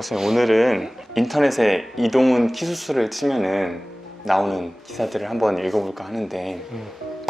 박사님 오늘은 인터넷에 이동훈 키 수술을 치면은 나오는 기사들을 한번 읽어볼까 하는데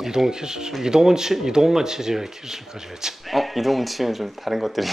이동훈 키수술 이동훈 치 이동훈만 치지 왜 키수술까지 했지? 어 이동훈 치면 좀 다른 것들이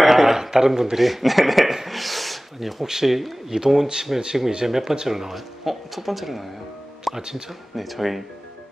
아 다른 분들이 아니 혹시 이동훈 치면 지금 이제 몇 번째로 나와요? 어첫 번째로 나와요. 아 진짜? 네 저희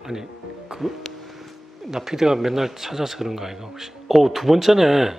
아니 그 나 PD가 맨날 찾아서 그런가 이거 혹시? 어두 번째네.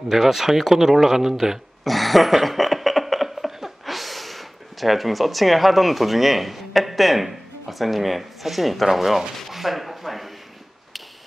내가 상위권으로 올라갔는데 제가 좀 서칭을 하던 도중에 앳된 박사님의 사진이 있더라고요. 박사님 파트만 읽어주시면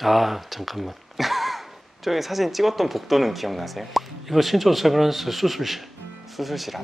아 잠깐만 저기 사진 찍었던 복도는 기억나세요? 이거 신촌 세브란스 수술실 수술실 앞.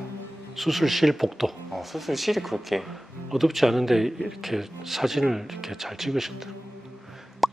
수술실 복도 어, 수술실이 그렇게 어둡지 않은데 이렇게 사진을 이렇게 잘 찍으셨더라고.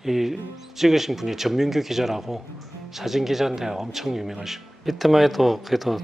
이 찍으신 분이 전민규 기자라고 사진 기자인데 엄청 유명하신 분. 이때만 해도 그래도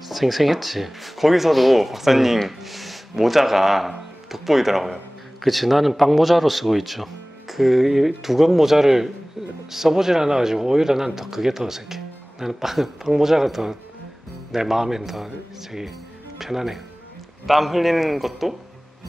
생생했지. 거기서도 박사님 모자가 돋보이더라고요. 그치 나는 빵 모자로 쓰고 있죠. 그 두건 모자를 써보질 않아가지고 오히려 난 더 그게 더 어색해. 나는 빵, 빵 모자가 더 내 마음엔 더 저기 편하네. 땀 흘리는 것도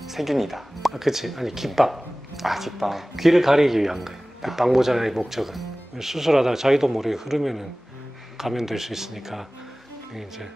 세균이다. 아 그치 아니 깃밥 아 깃방. 귀를 가리기 위한 거예요. 이빵 모자의 목적은 수술하다 자기도 모르게 흐르면은 감염될 수 있으니까 이제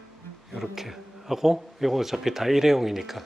이렇게 하고 이거 어차피 다 일회용이니까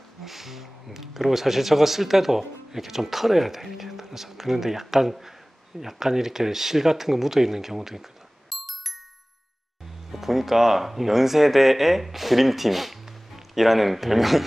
음, 그리고 사실 저거 쓸 때도 이렇게 좀 털어야 돼 이렇게 털어서 그런데 약간 약간 이렇게 실 같은 거 묻어 있는 경우도 있거든. 보니까 음. 연세대의 드림팀이라는 별명이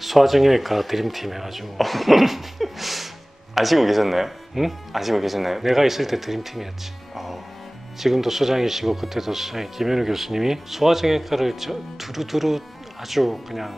소아정형외과 드림팀 해가지고 아시고 계셨나요? 응? 아시고 계셨나요? 내가 있을 때 드림팀이었지. 어, 지금도 소장이시고 그때도 소장이 김현우 교수님이 소아정형외과를 저 두루두루 아주 그냥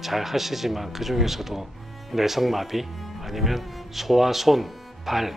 잘 하시지만 그 중에서도 뇌성마비 아니면 소아 손, 발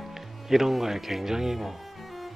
이런 거에 굉장히 뭐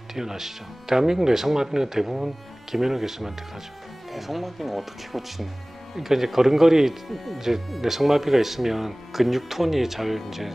뛰어나시죠. 대한민국 뇌성마비는 대부분 김현우 교수님한테 가죠. 대성마비는 어떻게 고치는? 그러니까 이제 걸음걸이 이제 뇌성마비가 있으면 근육 톤이 잘 이제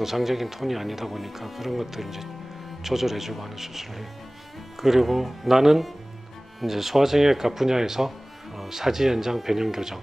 정상적인 톤이 아니다 보니까 그런 것들 이제 조절해주고 하는 수술을 해요. 그리고 나는 이제 소아정형외과 분야에서 어, 사지 연장 변형 교정,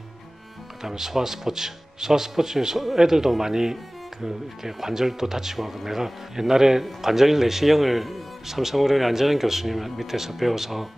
그 다음에 소아 스포츠. 소아 스포츠 소- 애들도 많이 그 이렇게 관절도 다치고 하고 내가 옛날에 관절 내시경을 삼성의료의 안전한 교수님 밑에서 배워서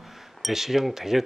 내시경 되게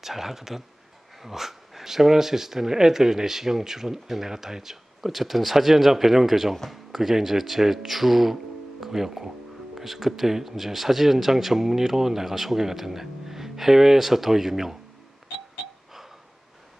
잘 하거든. 어, 세브란스 있을 때는 애들 내시경 주로 내가 다 했죠. 어쨌든 사지 연장 변형 교정 그게 이제 제 주 그거였고 그래서 그때 이제 사지 연장 전문의로 내가 소개가 됐네. 해외에서 더 유명.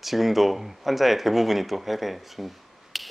지금도 음. 환자의 대부분이 또 해외 순.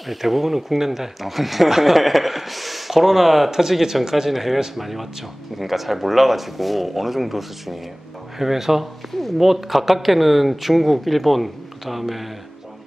아니, 대부분은 국내인데 어, 코로나 터지기 전까지는 해외에서 많이 왔죠. 그러니까 잘 몰라가지고 어느 정도 수준이에요? 해외에서 뭐 가깝게는 중국, 일본 그다음에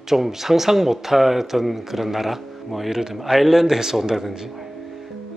좀 상상 못하던 그런 나라 뭐 예를 들면 아일랜드에서 온다든지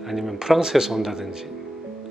아니면 프랑스에서 온다든지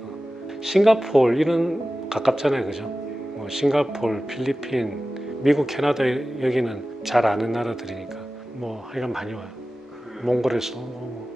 어, 싱가포르 이런 가깝잖아요 그죠 뭐 싱가포르 필리핀 미국 캐나다 여기는 잘 아는 나라들이니까 뭐 하여간 많이 와요 몽골에서 뭐.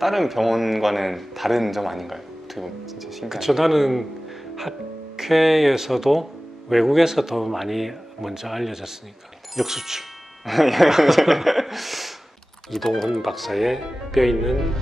다른 병원과는 다른 점 아닌가요? 어떻게 보면 진짜 신기한. 그쵸 나는 학회에서도 외국에서 더 많이 먼저 알려졌으니까 역수출 이동훈 박사의 뼈 있는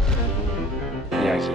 이야기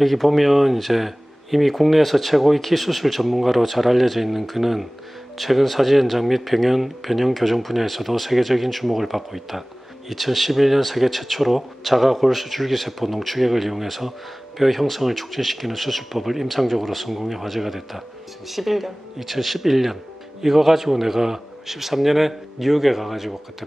여기 보면 이제 이미 국내에서 최고의 키 수술 전문가로 잘 알려져 있는 그는 최근 사지 연장 및 병현, 변형 교정 분야에서도 세계적인 주목을 받고 있다. 2011년 세계 최초로 자가 골수 줄기세포 농축액을 이용해서 뼈 형성을 촉진시키는 수술법을 임상적으로 성공해 화제가 됐다. 지금 11년? 2011년 이거 가지고 내가 13년에 뉴욕에 가가지고 그때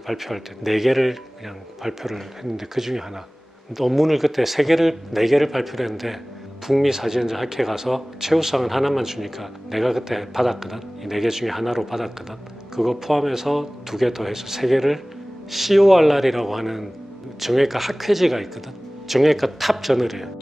발표할 때 네 개를 그냥 발표를 했는데 그 중에 하나. 논문을 그때 세 개를 네 개를 발표를 했는데 북미 사지연자 학회 가서 최우수상은 하나만 주니까 내가 그때 받았거든. 이 네 개 중에 하나로 받았거든. 그거 포함해서 두 개 더 해서 세 개를 CORR이라고 하는 정형외과 학회지가 있거든. 정형외과 top journal이에요.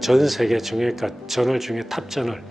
전 세계 정형외과 저널 중에 top journal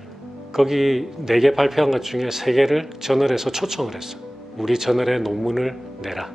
거기 네 개 발표한 것 중에 세 개를 저널에서 초청을 했어. 우리 저널에 논문을 내라.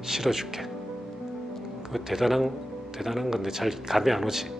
실어줄게. 그거 대단한 대단한 건데 잘 감이 안 오지.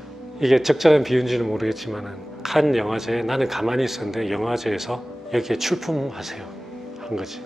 이게 적절한 비유인지는 모르겠지만은 칸 영화제에 나는 가만히 있었는데 영화제에서 여기에 출품하세요 한 거지.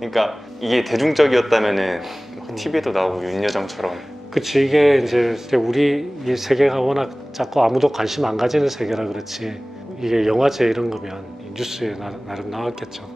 그러니까 이게 대중적이었다면은 음. TV에도 나오고 윤여정처럼 그치 이게 이제 우리 이 세계가 워낙 작고 아무도 관심 안 가지는 세계라 그렇지 이게 영화제 이런 거면 이 뉴스에 나, 나름 나왔겠죠.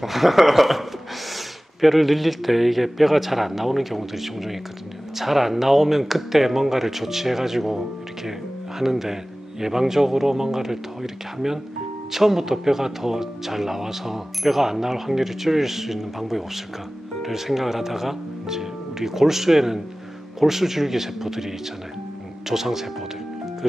뼈를 늘릴 때 이게 뼈가 잘 안 나오는 경우들이 종종 있거든요. 잘 안 나오면 그때 뭔가를 조치해가지고 이렇게 하는데 예방적으로 뭔가를 더 이렇게 하면 처음부터 뼈가 더 잘 나와서 뼈가 안 나올 확률이 줄일 수 있는 방법이 없을까를 생각을 하다가 이제 우리 골수에는 골수 줄기 세포들이 있잖아요. 음, 조상 세포들. 그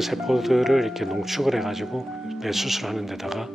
세포들을 이렇게 농축을 해가지고 내 수술하는 데다가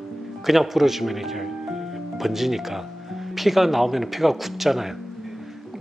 그냥 뿌려주면 이렇게 번지니까 피가 나오면 피가 굳잖아요.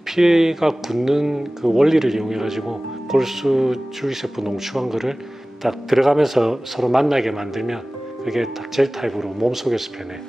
피가 굳는 그 원리를 이용해 가지고 골수 줄기세포 농축한 거를 딱 들어가면서 서로 만나게 만들면 그게 딱 gel type으로 몸속에서 변해.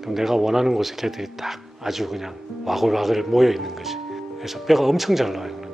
그럼 내가 원하는 곳에 걔들이 딱 아주 그냥 와글와글 모여 있는 거지. 그래서 뼈가 엄청 잘 나와요.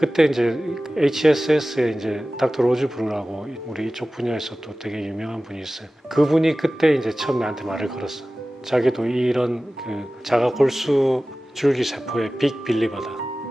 그때 이제 HSS에 이제 닥터 로즈 브루라고 우리 이쪽 분야에서 또 되게 유명한 분이 있어요. 그분이 그때 이제 처음 나한테 말을 걸었어. 자기도 이런 그 자가 골수 줄기 세포의 big believer다.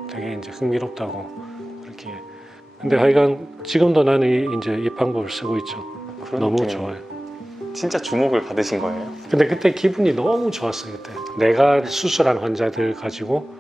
되게 이제 흥미롭다고 그렇게. 근데 하여간 지금도 나는 이- 이제 이 방법을 쓰고 있죠. 너무. 좋아요. 진짜 주목을 받으신 거예요. 근데 그때 기분이 너무 좋았어요 그때 내가 수술한 환자들 가지고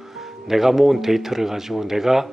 내가 모은 데이터를 가지고 내가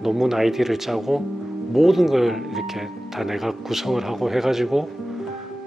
논문 아이디를 짜고 모든 걸 이렇게 다 내가 구성을 하고 해가지고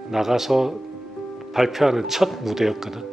나가서 발표하는 첫 무대였거든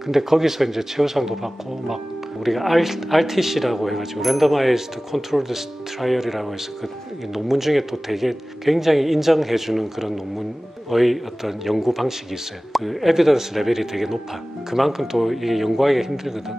근데 거기서 이제 최우상도 받고 막 우리가 RTC라고 해가지고 randomized controlled trial이라고 해서 그 논문 중에 또 되게 굉장히 인정해주는 그런 논문의 어떤 연구 방식이 있어요. 그 evidence 레벨이 되게 높아. 그만큼 또 이게 연구하기가 힘들거든.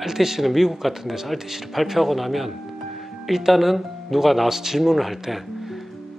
RTC는 미국 같은 데서 RTC를 발표하고 나면 일단은 누가 나와서 질문을 할 때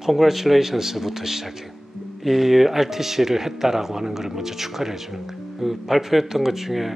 congratulations부터 시작해. 이 RTC를 했다라고 하는 걸 먼저 축하를 해주는 거예요. 그 발표했던 것 중에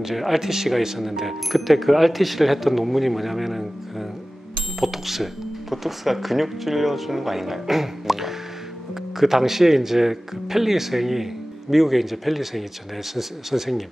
이제 RTC가 있었는데 그때 그 RTC를 했던 논문이 뭐냐면은 그 보톡스 보톡스가 근육 줄여주는 거 아닌가요? 그 당시에 이제 그 펠리생이 미국에 이제 펠리생 있죠 내 선, 선생님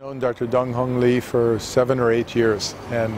known Dr. Dong Hong Lee for seven or eight years, and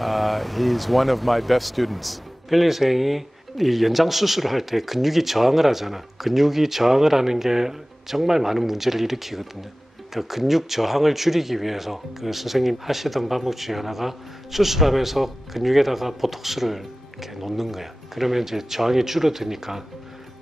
uh, he's one of my best students. 펠리생이 이 연장 수술을 할 때 근육이 저항을 하잖아 근육이 저항을 하는 게 정말 많은 문제를 일으키거든요 그 근육 저항을 줄이기 위해서 그 선생님 하시던 방법 중에 하나가 수술하면서 근육에다가 보톡스를 이렇게 놓는 거야 그러면 이제 저항이 줄어드니까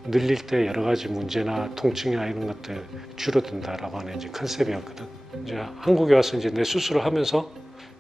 늘릴 때 여러 가지 문제나 통증이나 이런 것들 줄어든다라고 하는 이제 컨셉이었거든. 이제 한국에 와서 이제 내 수술을 하면서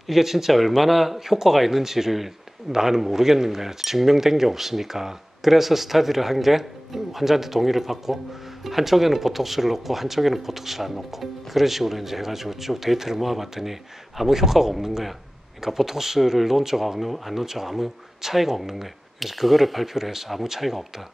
이게 진짜 얼마나 효과가 있는지를 나는 모르겠는 거야. 증명된 게 없으니까. 그래서 스타디를 한 게 환자한테 동의를 받고 한쪽에는 보톡스를 놓고 한쪽에는 보톡스를 안 놓고 그런 식으로 이제 해가지고 쭉 데이터를 모아봤더니 아무 효과가 없는 거야. 그러니까 보톡스를 놓은 쪽하고 안 놓은 쪽 아무 차이가 없는 거예요. 그래서 그거를 발표를 했어. 아무 차이가 없다.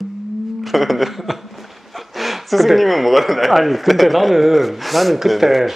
스승님은 뭐가 되나요? 아니 근데 나는 나는 그때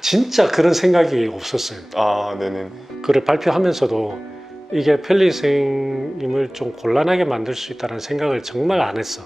진짜 그런 생각이 없었어요. 아, 네네. 그걸 발표하면서도 이게 펠리생님을 좀 곤란하게 만들 수 있다는 생각을 정말 안 했어.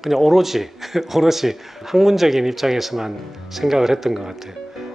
그냥 오로지 오로지 학문적인 입장에서만 생각을 했던 것 같아요.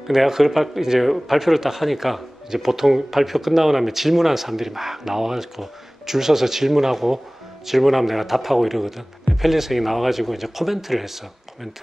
내가 그걸 발, 이제 발표를 딱 하니까 이제 보통 발표 끝나고 나면 질문하는 사람들이 막 나와가지고 줄 서서 질문하고 질문하면 내가 답하고 이러거든. 펠리생이 나와가지고 이제 코멘트를 했어. 코멘트.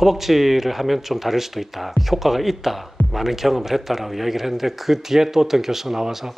허벅지를 하면 좀 다를 수도 있다. 효과가 있다. 많은 경험을 했다라고 이야기를 했는데 그 뒤에 또 어떤 교수 나와서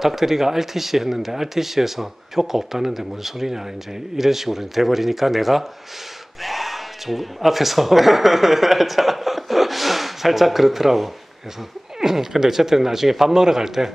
닥터리가 RTC 했는데 RTC에서 효과 없다는데 뭔 소리냐 이제 이런 식으로 돼버리니까 내가 와, 좀 앞에서 살짝 그렇더라고. 그래서 근데 어쨌든 나중에 밥 먹으러 갈 때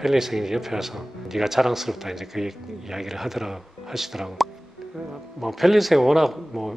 펠리생이 옆에 와서 네가 자랑스럽다 이제 그 이야기를 하더라 하시더라고. 뭐 펠리생 워낙 뭐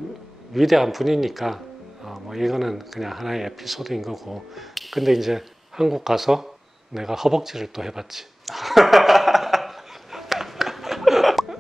위대한 분이니까 어, 뭐 이거는 그냥 하나의 에피소드인 거고. 근데 이제 한국 가서 내가 허벅지를 또 해봤지.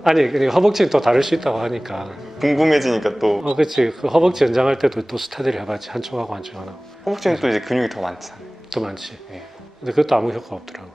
아니 허벅지는 또 다를 수 있다고 하니까. 궁금해지니까 또. 어 그치. 그 허벅지 연장할 때도 또 스타디를 해봤지. 한쪽 하고 한쪽하고. 허벅지는 또 이제 근육이 더 많잖아요. 더 많지. 네. 근데 그것도 아무 효과 없더라고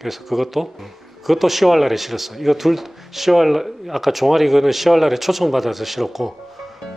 그래서 그것도 그것도 10월 날에 실었어. 이거 둘 10월 날- 아까 종아리 그는 10월 날에 초청 받아서 실었고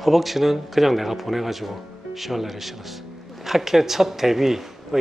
허벅지는 그냥 내가 보내가지고 10월 날에 실었어. 학회 첫 데뷔의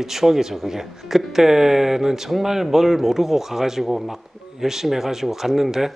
추억이죠 그게. 그때는 정말 뭘 모르고 가가지고 막 열심히 해가지고 갔는데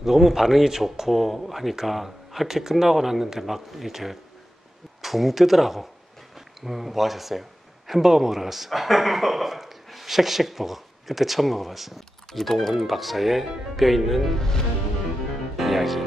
너무 반응이 좋고 하니까 학회 끝나고 났는데 막 이렇게 붕 뜨더라고. 음, 뭐 하셨어요? 햄버거 먹으러 갔어. 쉑쉑 버거. 그때 처음 먹어봤어. 이동훈 박사의 뼈 있는 이야기.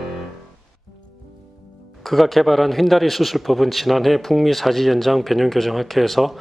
그가 개발한 휜다리 수술법은 지난해 북미 사지 연장 변형 교정 학회에서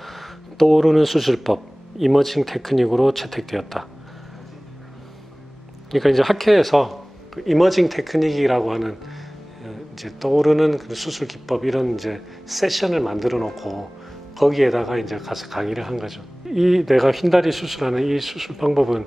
떠오르는 수술법 이머징 테크닉으로 채택되었다. 그러니까 이제 학회에서 그 이머징 테크닉이라고 하는 어, 이제 떠오르는 그 수술 기법 이런 이제 세션을 만들어 놓고 거기에다가 이제 가서 강의를 한 거죠. 이 내가 휜다리 수술하는 이 수술 방법은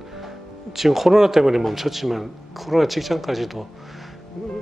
지금 코로나 때문에 멈췄지만 코로나 직전까지도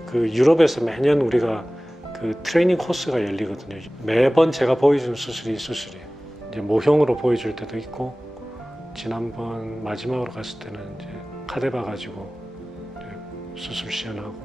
그 유럽에서 매년 우리가 그 트레이닝 코스가 열리거든요. 매번 제가 보여주는 수술이 이 수술이에요. 이제 모형으로 보여줄 때도 있고 지난번 마지막으로 갔을 때는 이제 카데바 가지고 이제 수술 시연하고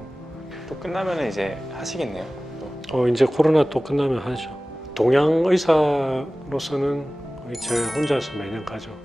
또 끝나면은 이제 하시겠네요. 또. 어 이제 코로나 또 끝나면 하죠. 동양 의사로서는 제 혼자서 매년 가죠.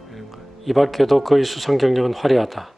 이 밖에도 그의 수상 경력은 화려하다.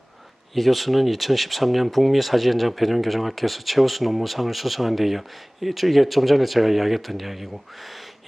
이 교수는 2013년 북미 사지 현장 변형 교정학회에서 최우수 논문상을 수상한 데 이어 이- 이게 좀 전에 제가 이야기했던 이야기고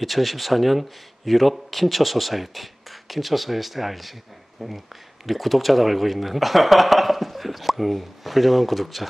2014년 유럽 킨처 소사이티 킨처 소사이티 알지? 음, 우리 구독자도 알고 있는 음, 훌륭한 구독자.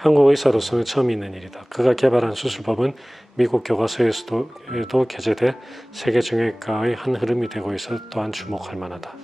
한국 의사로서는 처음 있는 일이다. 그가 개발한 수술법은 미국 교과서에서도 게재돼 세계 정형외과의 한 흐름이 되고 있어 또한 주목할 만하다.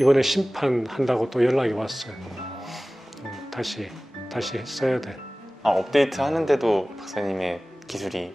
이번에 심판한다고 또 연락이 왔어요. 음, 다시 다시 써야 돼. 아 업데이트 하는데도 박사님의 기술이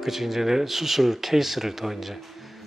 그치 이제 내 수술 케이스를 더 이제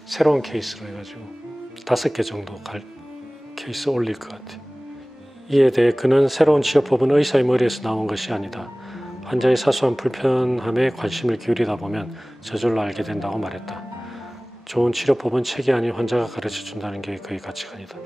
새로운 케이스로 해가지고 다섯 개 정도 갈 케이스 올릴 것 같아. 이에 대해 그는 새로운 치료법은 의사의 머리에서 나온 것이 아니다. 환자의 사소한 불편함에 관심을 기울이다 보면 저절로 알게 된다고 말했다. 좋은 치료법은 책이 아닌 환자가 가르쳐 준다는 게 그의 가치관이다.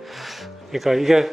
그러니까 이게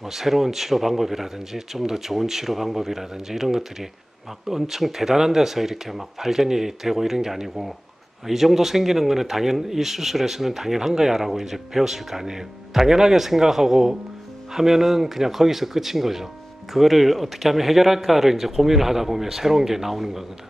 뭐 새로운 치료 방법이라든지 좀 더 좋은 치료 방법이라든지 이런 것들이 막 엄청 대단한 데서 이렇게 막 발견이 되고 이런 게 아니고 아, 이 정도 생기는 거는 당연 이 수술에서는 당연한 거야라고 이제 배웠을 거 아니에요. 당연하게 생각하고 하면은 그냥 거기서 끝인 거죠. 그거를 어떻게 하면 해결할까를 이제 고민을 하다 보면 새로운 게 나오는 거거든.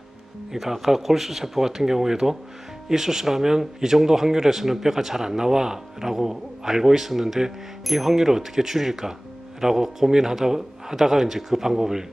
그러니까 아까 골수세포 같은 경우에도 이 수술하면 이 정도 확률에서는 뼈가 잘 안 나와 라고 알고 있었는데 이 확률을 어떻게 줄일까 라고 고민하다 하다가 이제 그 방법을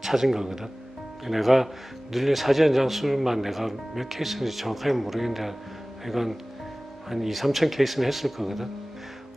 찾은 거거든. 내가 늘린 사지 현장 수술만 내가 몇 케이스인지 정확하게 모르겠는데 이건 한 2, 3천 케이스는 했을 거거든.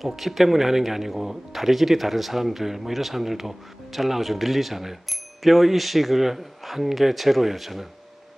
꼭키 때문에 하는 게 아니고 다리 길이 다른 사람들 뭐 이런 사람들도 잘라가지고 늘리잖아요. 뼈 이식을 한 게 제로예요 저는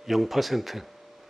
0%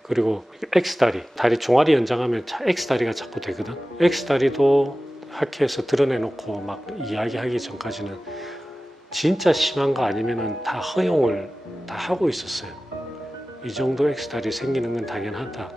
그리고 X 다리 다리 종아리 연장하면 차- X 다리가 자꾸 되거든. X 다리도 학회에서 드러내놓고 막 이야기하기 전까지는 진짜 심한 거 아니면은 다 허용을 다 하고 있었어요. 이 정도 X달이 생기는 건 당연하다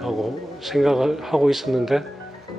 하고 생각을 하고 있었는데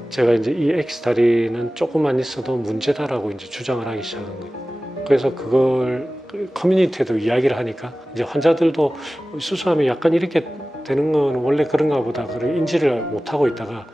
제가 이제 이 X다리는 조금만 있어도 문제다라고 이제 주장을 하기 시작한 거예요. 그래서 그걸 그 커뮤니티에도 이야기를 하니까 이제 환자들도 수술하면 약간 이렇게 되는 건 원래 그런가 보다 그래 인지를 못 하고 있다가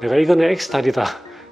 내가 이거는 X다리다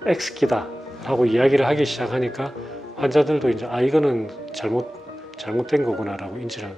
X기다 라고 이야기를 하기 시작하니까 환자들도 이제 아 이거는 잘못 잘못된 거구나라고 인지를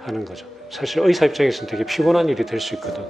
하는 거죠. 사실 의사 입장에서는 되게 피곤한 일이 될 수 있거든.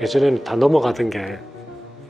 예전에는 다 넘어가던 게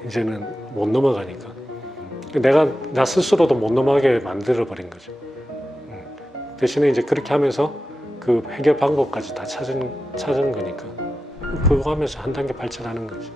이제는 못 넘어가니까 내가 나 스스로도 못 넘어가게 만들어 버린 거죠. 음. 대신에 이제 그렇게 하면서 그 해결 방법까지 다 찾은 찾은 거니까 그거 하면서 한 단계 발전하는 거지.